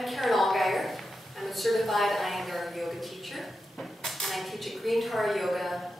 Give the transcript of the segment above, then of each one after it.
I'm Karen Allgire. I'm a certified Iyengar yoga teacher, and I teach at Green Tara Yoga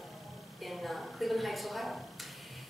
in uh, Cleveland Heights, Ohio.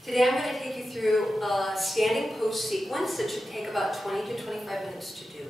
Today I'm going to take you through a standing pose sequence that should take about 20 to 25 minutes to do.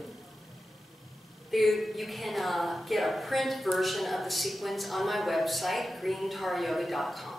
You can uh, get a print version of the sequence on my website, greentarayoga.com.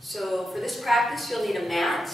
So for this practice, you'll need a mat,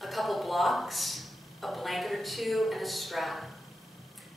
a couple blocks, a blanket or two, and a strap.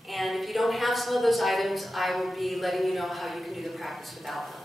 And if you don't have some of those items, I will be letting you know how you can do the practice without them.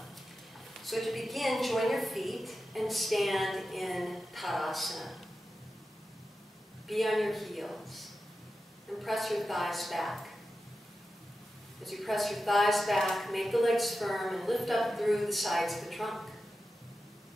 So to begin, join your feet and stand in Tadasana. Be on your heels and press your thighs back. As you press your thighs back, make the legs firm and lift up through the sides of the trunk.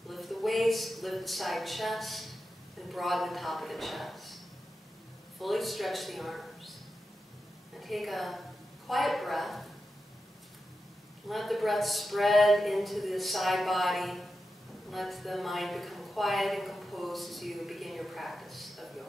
Lift the waist, lift the side chest, and broaden the top of the chest. Fully stretch the arms. Take a quiet breath. Let the breath spread into the side body. Let the mind become quiet and composed as you begin your practice of yoga.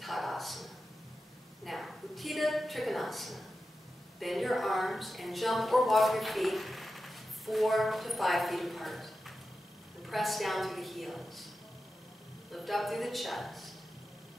Tadasana. Now, Utthita Trikonasana. Bend your arms and jump or walk your feet four to five feet apart. And press down through the heels. Lift up through the chest.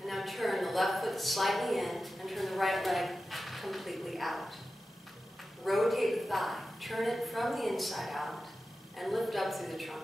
And now turn the left foot slightly in and turn the right leg completely out. Rotate the thigh. Turn it from the inside out and lift up through the trunk.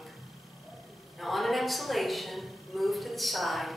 Now on an exhalation, move to the side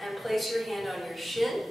and place your hand on your shin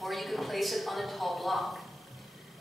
or you can place it on a tall block.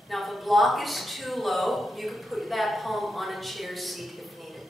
Now if the block is too low, you can put that palm on a chair seat if needed.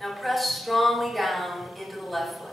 Now press strongly down into the left foot.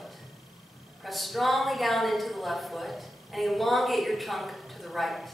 Press strongly down into the left foot and elongate your trunk to the right.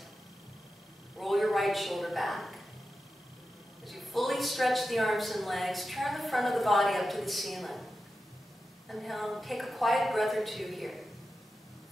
Roll your right shoulder back. As you fully stretch the arms and legs, turn the front of the body up to the ceiling. And take a quiet breath or two here.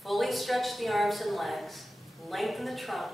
Fully stretch the arms and legs, lengthen the trunk,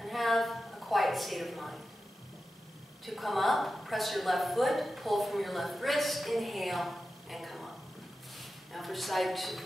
and have a quiet state of mind. To come up, press your left foot, pull from your left wrist, inhale. Now for side two.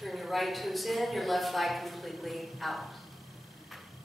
Turn your right toes in, your left thigh completely out.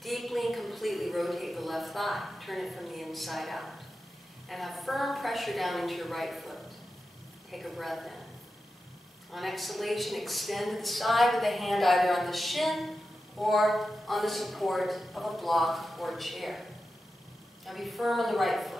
Deeply and completely rotate the left thigh. Turn it from the inside out. And have firm pressure down into your right foot. Take a breath in. On exhalation, extend to the side with the hand either on the shin or on the support of a block or chair. Now be firm on the right foot.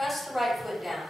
Press the right foot down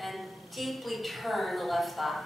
and deeply turn the left thigh.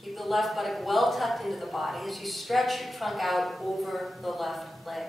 Keep the left buttock well tucked into the body as you stretch your trunk out over the left leg.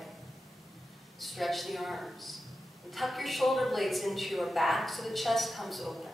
Stretch the arms. And tuck your shoulder blades into your back so the chest comes open.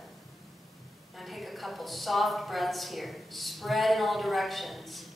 Now take a couple soft breaths here. Spread in all directions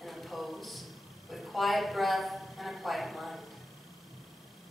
in the pose with quiet breath and a quiet mind.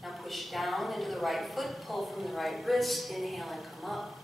Now push down into the right foot, pull from the right wrist, inhale and come up.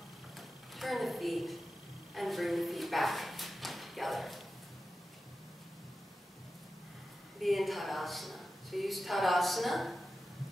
Turn the feet and bring the feet back together. Be in Tadasana. So use Tadasana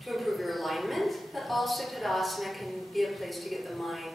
to improve your alignment, but also Tadasana can be a place to get the mind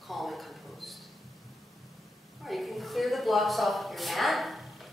calm and composed. Or you can clear the blocks off your mat.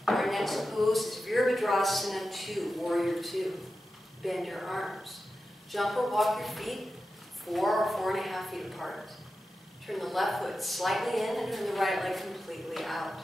Our next pose is Virabhadrasana 2, Warrior 2. Bend your arms. Jump or walk your feet four or four and a half feet apart. Turn the left foot slightly in and turn the right leg completely out.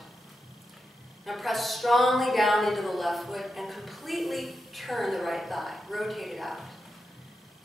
Now press strongly down into the left foot and completely turn the right thigh. Rotate it out.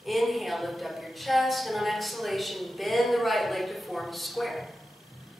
Inhale, lift up your chest, and on exhalation, bend the right leg to form a square.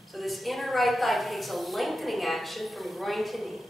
So this inner right thigh takes a lengthening action from groin to knee.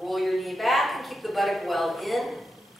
Roll your knee back and keep the buttock well in,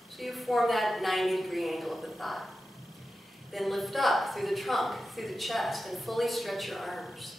so you form that 90 degree angle of the thigh. Then lift up through the trunk, through the chest, and fully stretch your arms.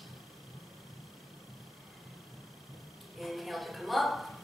Inhale to come up,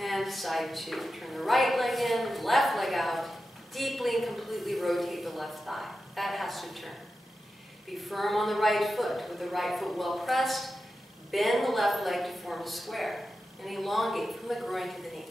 and side two. Turn the right leg in, left leg out, deeply and completely rotate the left thigh. That has to turn. Be firm on the right foot, with the right foot well pressed. Bend the left leg to form a square, and elongate from the groin to the knee.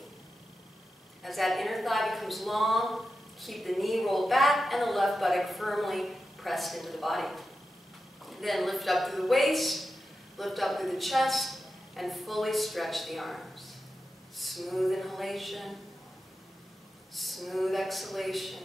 As that inner thigh becomes long, keep the knee rolled back and the left buttock firmly pressed into the body. Then lift up through the waist, lift up through the chest, and fully stretch the arms. Smooth inhalation, smooth exhalation.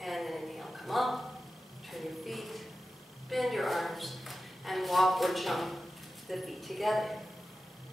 And then inhale, come up, turn your feet, bend your arms, and walk or jump the feet together.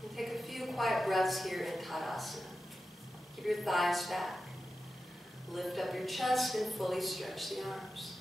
And take a few quiet breaths here in Tadasana. Keep your thighs back. Lift up your chest and fully stretch the arms.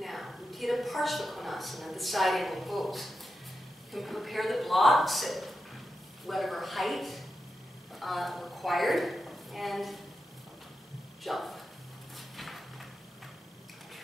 Now, Utthita Parshva Konasana, the side angle pose. You can prepare the blocks at whatever height uh, required and jump.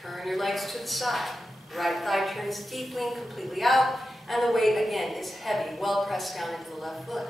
Turn your legs to the side. Right thigh turns deeply and completely out, and the weight again is heavy, well pressed down into the left foot.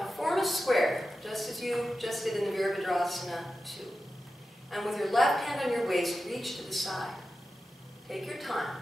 Now form a square, just as you just did in the Virabhadrasana 2. And with your left hand on your waist, reach to the side. Take your time.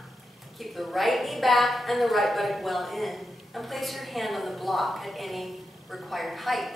Keep the right knee back and the right buttock well in, and place your hand on the block at any required height.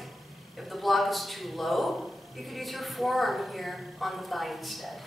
If the block is too low, you could use your forearm here on the thigh instead.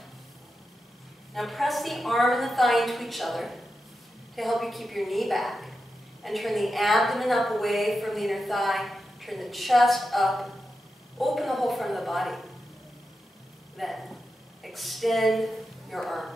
Now press the arm and the thigh into each other to help you keep your knee back, and turn the abdomen up away from the inner thigh Turn the chest up. Open the whole front of the body. Then extend your arm.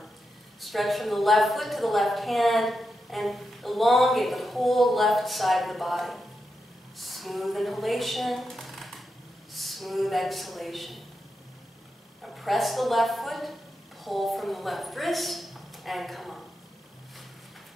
Stretch from the left foot to the left hand and elongate the whole left side of the body. Smooth inhalation, smooth exhalation. Now press the left foot, pull from the left wrist, and come up.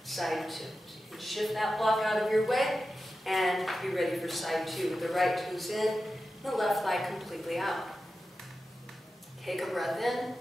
Side two. So you can shift that block out of your way and be ready for side two. With the right toes in, the left thigh completely out. Take a breath in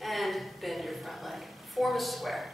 and bend your front leg. Form a square.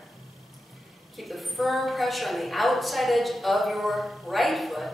Keep the firm pressure on the outside edge of your right foot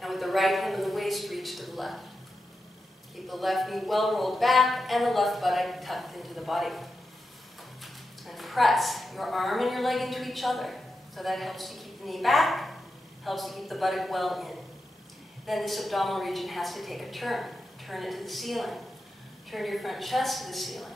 and with the right hand on the waist, reach to the left. Keep the left knee well rolled back and the left buttock tucked into the body. And press your arm and your leg into each other. So that helps you keep the knee back helps to keep the buttock well in. Then this abdominal region has to take a turn. Turn it to the ceiling. Turn your front chest to the ceiling.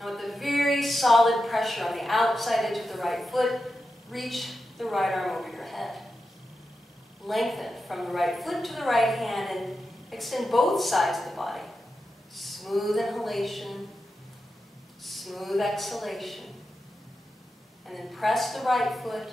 Now with a very solid pressure on the outside edge of the right foot, reach the right arm over your head. Lengthen from the right foot to the right hand and extend both sides of the body. Smooth inhalation, smooth exhalation. And then press the right foot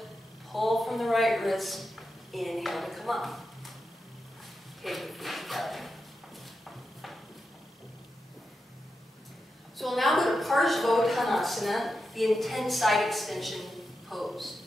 Pull from the right wrist. Inhale to come up. Take your feet together. So we'll now go to Parsvottanasana, the intense side extension pose.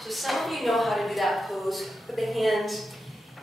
So some of you know how to do that pose. Put the hands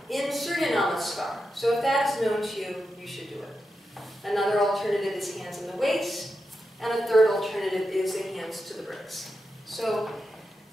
in Surya Namaskar. So if that is known to you, you should do it. Another alternative is hands in the waist, and a third alternative is the hands to the bricks. So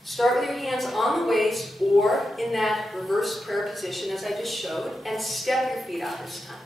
Start with your hands on the waist or in that reverse prayer position as I just showed, and step your feet out this time.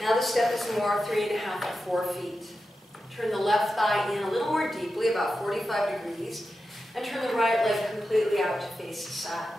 Now the step is more three and a half to four feet. Turn the left thigh in a little more deeply, about 45 degrees, and turn the right leg completely out to face the side.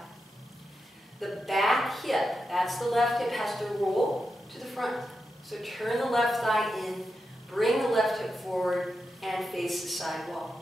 The back hip, that's the left hip, has to roll to the front. So turn the left thigh in, bring the left hip forward, and face the side wall.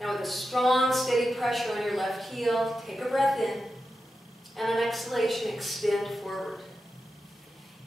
Now with a strong, steady pressure on your left heel, take a breath in, and an exhalation, extend forward.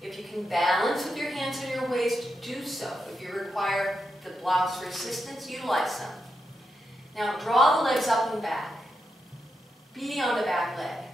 If you can balance with your hands on your waist, do so. If you require the blocks for assistance, utilize them. Now draw the legs up and back. Be on the back leg.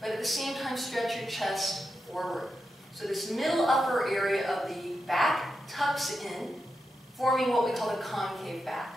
But at the same time, stretch your chest forward. So this middle upper area of the back tucks in, forming what we call a concave back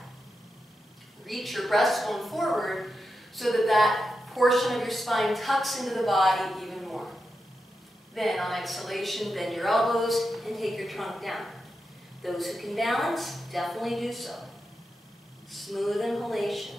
reach your breastbone forward so that that portion of your spine tucks into the body even more. Then on exhalation, bend your elbows and take your trunk down. Those who can balance, definitely do so. Smooth inhalation.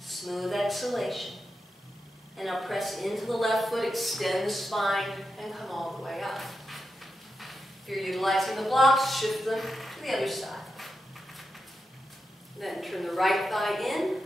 Smooth exhalation. And now press into the left foot, extend the spine, and come all the way up. If you're utilizing the blocks, shift them to the other side. Then turn the right thigh in,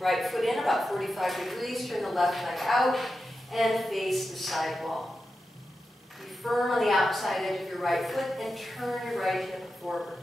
right foot in about 45 degrees, turn the left leg out, and face the side wall. Be firm on the outside edge of your right foot and turn your right hip forward.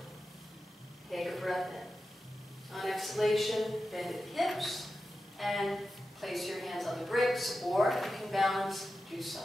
Take a breath in. On exhalation, bend the hips and place your hands on the bricks, or if you can balance, do so.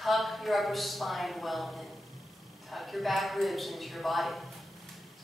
Tuck your upper spine well in. Tuck your back ribs into your body.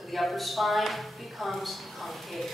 So the upper spine becomes concave.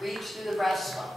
Reach through the breastbone.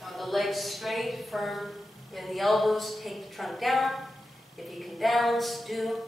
Now the legs straight, firm, bend the elbows, take the trunk down. If you can balance, do.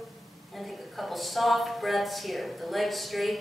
And take a couple soft breaths here with the legs straight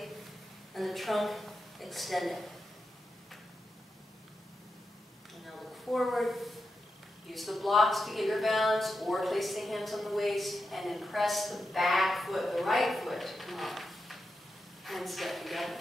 and the trunk extended. And now look forward. Use the blocks to get your balance or place the hands on the waist and then press the back foot, the right foot to come up and step together.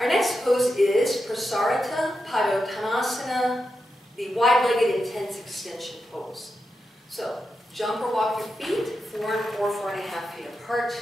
Our next pose is Prasarita Padottanasana, the wide-legged intense extension pose. So jump or walk your feet four or four and a half feet apart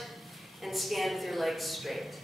and stand with your legs straight.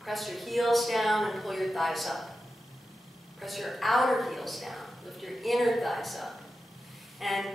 Press your heels down and pull your thighs up. Press your outer heels down, lift your inner thighs up. And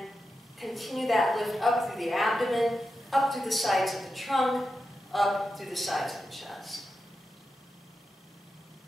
continue that lift up through the abdomen, up through the sides of the trunk, up through the sides of the chest.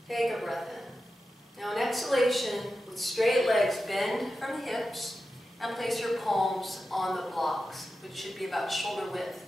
Take a breath in. Now, on exhalation, with straight legs, bend from the hips and place your palms on the blocks, which should be about shoulder width.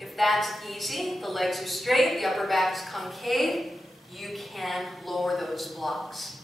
If that's easy, the legs are straight, the upper back is concave, you can lower those blocks.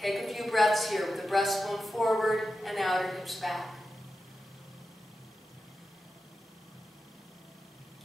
Take a few breaths here with the breastbone forward and outer hips back.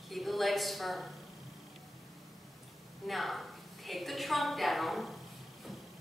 Keep the legs firm. Now, take the trunk down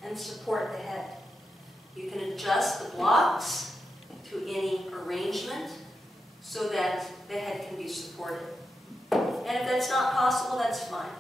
and support the head. You can adjust the blocks to any arrangement so that the head can be supported. And if that's not possible, that's fine.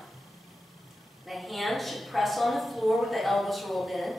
The hands should press on the floor with the elbows rolled in,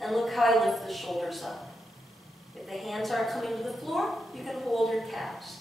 and look how I lift the shoulders up. If the hands aren't coming to the floor, you can hold your calves.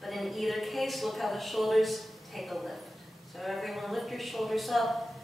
But in either case, look how the shoulders take a lift. So everyone lift your shoulders up,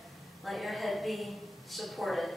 let your head be supported,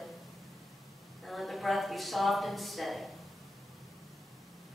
and let the breath be soft and steady.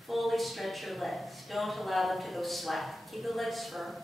Fully stretch your legs. Don't allow them to go slack. Keep the legs firm.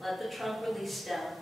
Let the trunk release down.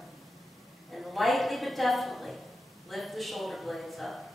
And lightly but definitely lift the shoulder blades up.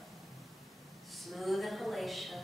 Smooth inhalation,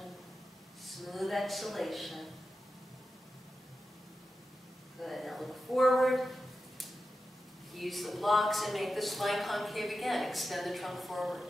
smooth exhalation. Good. Now look forward. Use the blocks and make the spine concave again. Extend the trunk forward.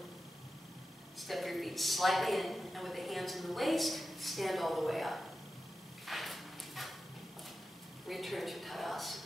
Step your feet slightly in, and with the hands in the waist, stand all the way up. Return to Tadasana.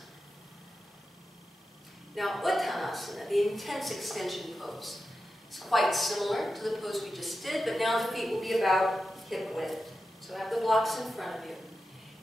Now, Uttanasana, the intense extension pose, is quite similar to the pose we just did, but now the feet will be about hip width. So have the blocks in front of you,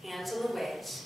hands on the waist.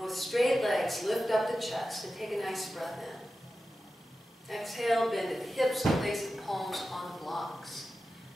With straight legs, lift up the chest and take a nice breath in. Exhale, bend at the hips and place the palms on the blocks.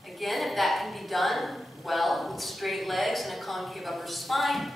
Again, if that can be done well with straight legs and a concave upper spine,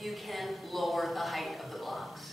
you can lower the height of the blocks.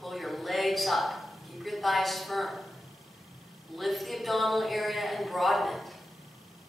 Pull your legs up. Keep your thighs firm. Lift the abdominal area and broaden it.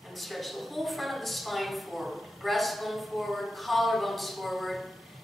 And stretch the whole front of the spine forward. Breastbone forward, collarbones forward,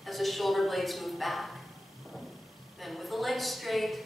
as the shoulder blades move back. Then with the legs straight,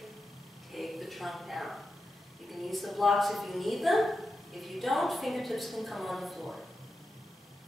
take the trunk down. You can use the blocks if you need them. If you don't, fingertips can come on the floor.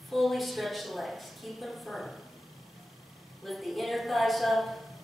Fully stretch the legs. Keep them firm. Lift the inner thighs up.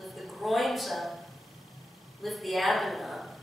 Lift the groins up. Lift the abdomen up.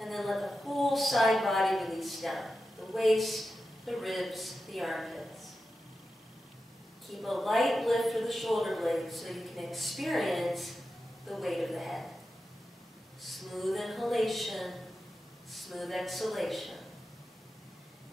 And then let the whole side body release down. The waist, the ribs, the armpits. Keep a light lift of the shoulder blades so you can experience the weight of the head. Smooth inhalation, smooth exhalation.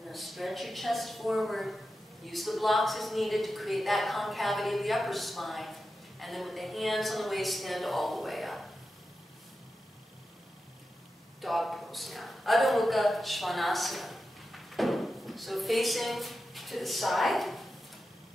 Now stretch your chest forward. Use the blocks as needed to create that concavity of the upper spine. And then with the hands on the waist, stand all the way up. Dog pose now. Adho Mukha Svanasana. So facing to the side,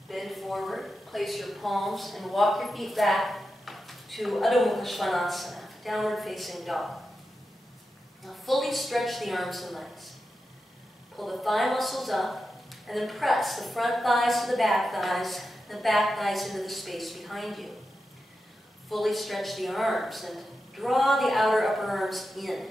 bend forward, place your palms, and walk your feet back to Adho Mukha Svanasana, downward facing dog. Now fully stretch the arms and legs. Pull the thigh muscles up, and then press the front thighs to the back thighs, the back thighs into the space behind you. Fully stretch the arms and draw the outer upper arms in.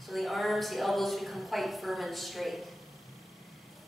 So the arms, the elbows become quite firm and straight.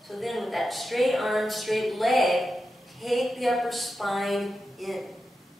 So then with that straight arm, straight leg, take the upper spine in.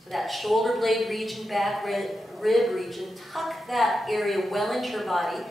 So that shoulder blade region, back rib, rib region, tuck that area well into your body,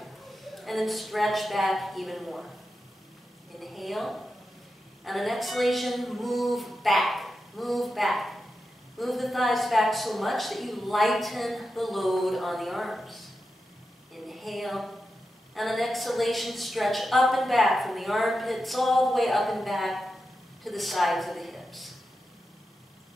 and then stretch back even more. Inhale, and an exhalation, move back, move back. Move the thighs back so much that you lighten the load on the arms. Inhale, and an exhalation, stretch up and back from the armpits all the way up and back to the sides of the hips.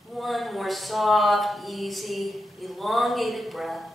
One more soft, easy, elongated breath.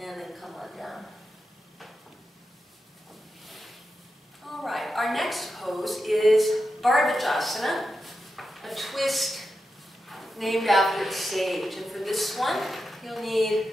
And then come on down. All right, our next pose is Bharadvajasana, a twist named after a sage. And for this one, you'll need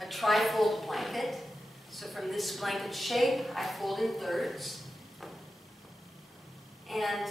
a trifold blanket. So from this blanket shape, I fold in thirds. And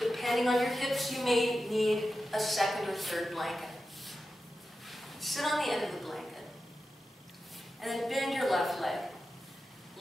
depending on your hips, you may need a second or third blanket. Sit on the end of the blanket. And then bend your left leg.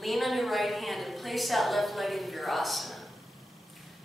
Lean on your right hand and place that left leg in Virasana.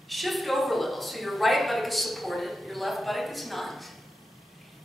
Shift over a little so your right buttock is supported, your left buttock is not.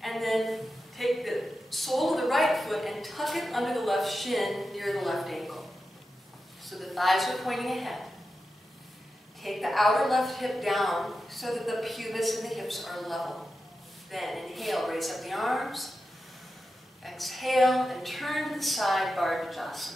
And then take the sole of the right foot and tuck it under the left shin near the left ankle. So the thighs are pointing ahead. Take the outer left hip down so that the pubis and the hips are level. Then inhale, raise up the arms. Exhale and turn to the side, Bharadvajasana.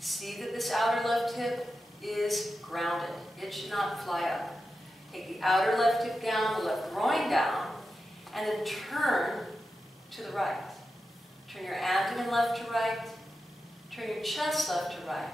See that this outer left hip is grounded. It should not fly up. Take the outer left hip down, the left groin down, and then turn to the right. Turn your abdomen left to right. Turn your chest left to right.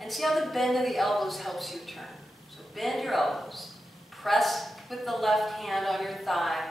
And see how the bend of the elbows helps you turn. So bend your elbows. Press with the left hand on your thigh.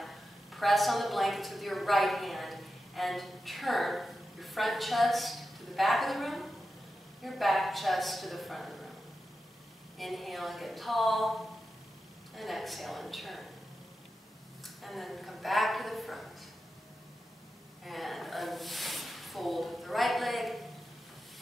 Press on the blankets with your right hand. And turn your front chest to the back of the room, your back chest to the front of the room. Inhale and get tall. And exhale and turn. And then come back to the front and unfold the right leg,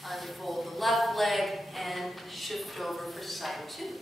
Uh, unfold the left leg, and shift over for side two.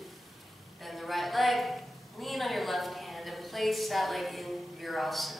Then the right leg, lean on your left hand and place that leg in Virasana.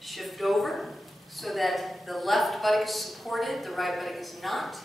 Shift over so that the left buttock is supported, the right buttock is not.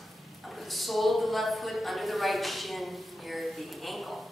And put the sole of the left foot under the right shin near the ankle.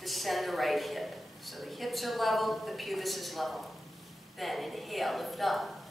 Descend the right hip. So the hips are level, the pubis is level. Then inhale, lift up.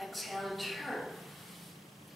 Exhale and turn.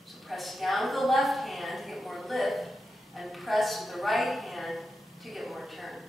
So press down with the left hand to get more lift, and press with the right hand to get more turn.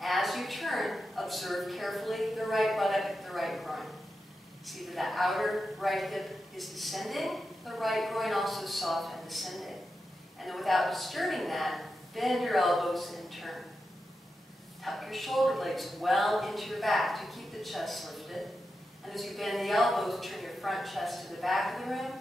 As you turn, observe carefully the right buttock, the right groin. See that the outer right hip is descending, the right groin also soft and descending. And then without disturbing that, bend your elbows and turn. Tuck your shoulder blades well into your back to keep the chest lifted. And as you bend the elbows, turn your front chest to the back of the room,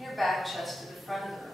your back chest to the front of the room.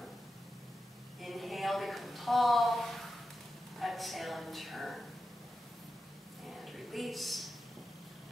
Inhale, become tall. Exhale and turn. And release.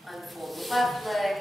Unfold the left leg.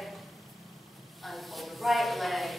Unfold the right leg.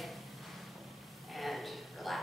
And relax.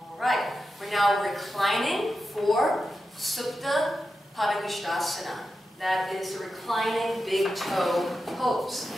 All right. We're now reclining for Supta Padangusthasana. That is a reclining big toe pose.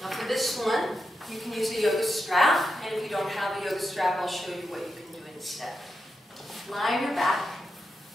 Now for this one, you can use a yoga strap, and if you don't have a yoga strap, I'll show you what you can do instead. Lie on your back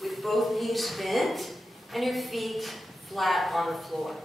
with both knees bent and your feet flat on the floor.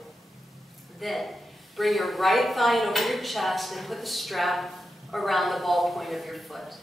Then, bring your right thigh over your chest and put the strap around the ball point of your foot.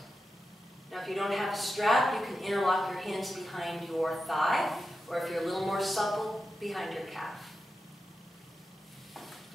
Now if you don't have a strap, you can interlock your hands behind your thigh, or if you're a little more supple, behind your calf.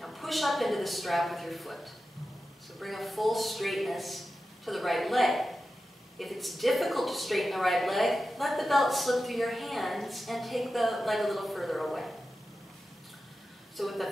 Now push up into the strap with your foot. So bring a full straightness to the right leg. If it's difficult to straighten the right leg, let the belt slip through your hands and take the leg a little further away. So with the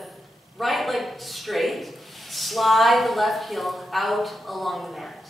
right leg straight, slide the left heel out along the mat.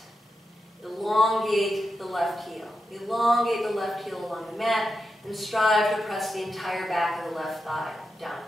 Elongate the left heel. Elongate the left heel along the mat and strive to press the entire back of the left thigh down.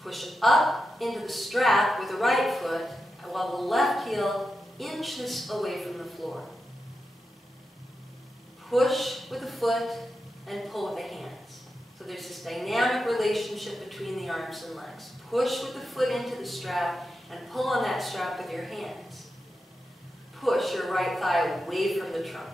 Push up into the strap with the right foot while the left heel inches away from the floor. Push with the foot and pull with the hands. So there's this dynamic relationship between the arms and legs. Push with the foot into the strap and pull on that strap with your hands. Push your right thigh away from the trunk.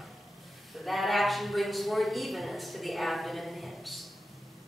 So that action brings more evenness to the abdomen and hips.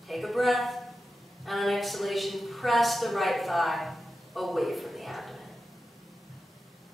Take a breath, and on exhalation, press the right thigh away from the abdomen.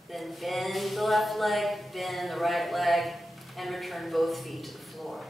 Then bend the left leg, bend the right leg, and return both feet to the floor.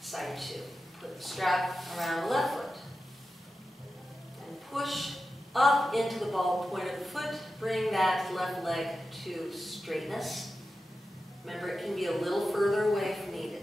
Side two. Put the strap around the left foot. And push up into the ball point of the foot. Bring that left leg to straightness. Remember, it can be a little further away if needed.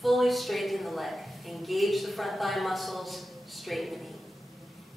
Fully straighten the leg. Engage the front thigh muscles, straighten the knee.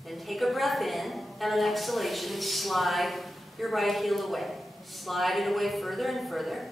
Then take a breath in, and an exhalation, slide your right heel away. Slide it away further and further,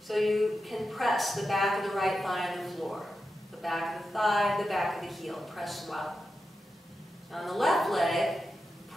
so you can press the back of the right thigh on the floor. The back of the thigh, the back of the heel, press well. Now on the left leg,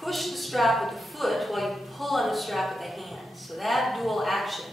push the strap with the foot while you pull on the strap with the hand. So that dual action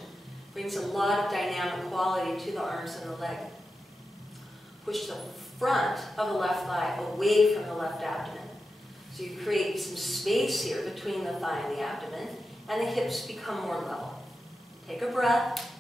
brings a lot of dynamic quality to the arms and the leg. Push the front of the left thigh away from the left abdomen. So you create some space here between the thigh and the abdomen, and the hips become more level. Take a breath,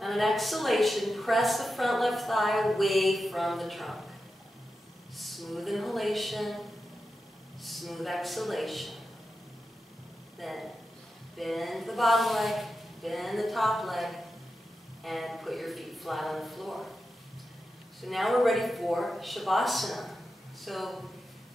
and an exhalation, press the front left thigh away from the trunk. Smooth inhalation, smooth exhalation. Then bend the bottom leg, bend the top leg, and put your feet flat on the floor. So now we're ready for Shavasana. So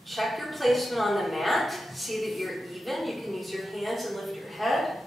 check your placement on the mat. See that you're even. You can use your hands and lift your head.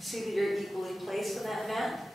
See that you're equally placed on that mat.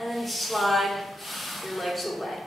And then slide your legs away.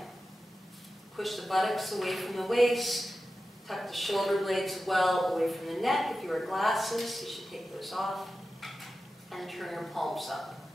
Push the buttocks away from the waist. Tuck the shoulder blades well away from the neck. If you wear glasses, you should take those off. And turn your palms up.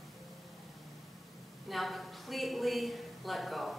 Now completely let go.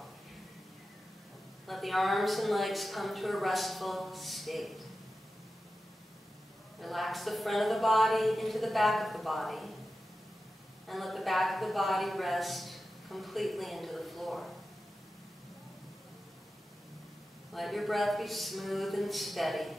Let the arms and legs come to a restful state. Relax the front of the body into the back of the body. And let the back of the body rest completely into the floor. Let your breath be smooth and steady.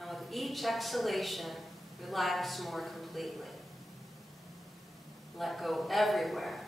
And with each exhalation, relax more completely. Let go everywhere.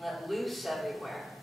Let loose everywhere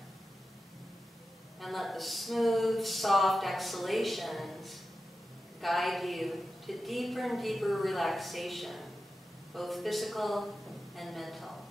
and let the smooth, soft exhalations guide you to deeper and deeper relaxation, both physical and mental.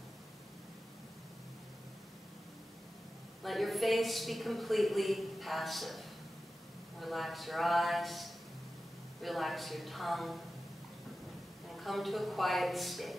Let your face be completely passive. Relax your eyes, relax your tongue, and come to a quiet state.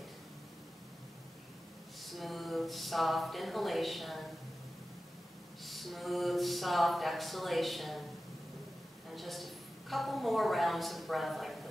Smooth, soft inhalation smooth, soft exhalation, and just a couple more rounds of breath like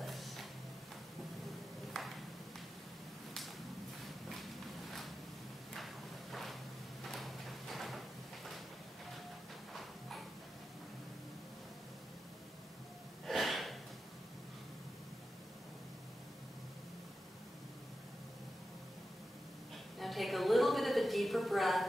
Take a little bit of a deeper breath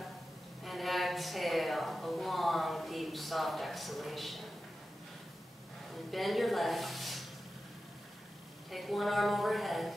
and exhale, a long, deep, soft exhalation. And bend your legs. Take one arm overhead.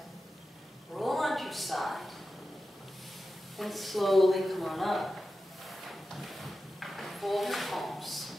Roll onto your side. And slowly come on up. Fold your palms.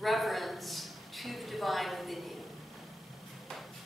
Reverence to the divine within you.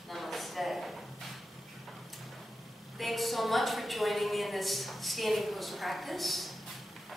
Namaste. Thanks so much for joining me in this standing pose practice.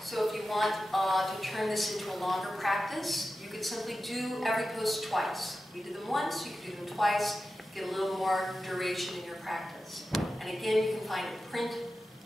So if you want uh, to turn this into a longer practice, you could simply do every post twice. You did them once, you could do them twice, get a little more duration in your practice. And again, you can find a print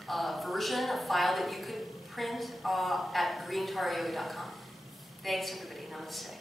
uh, version, a file that you could print uh, at greentarayoga.com. Thanks everybody, namaste.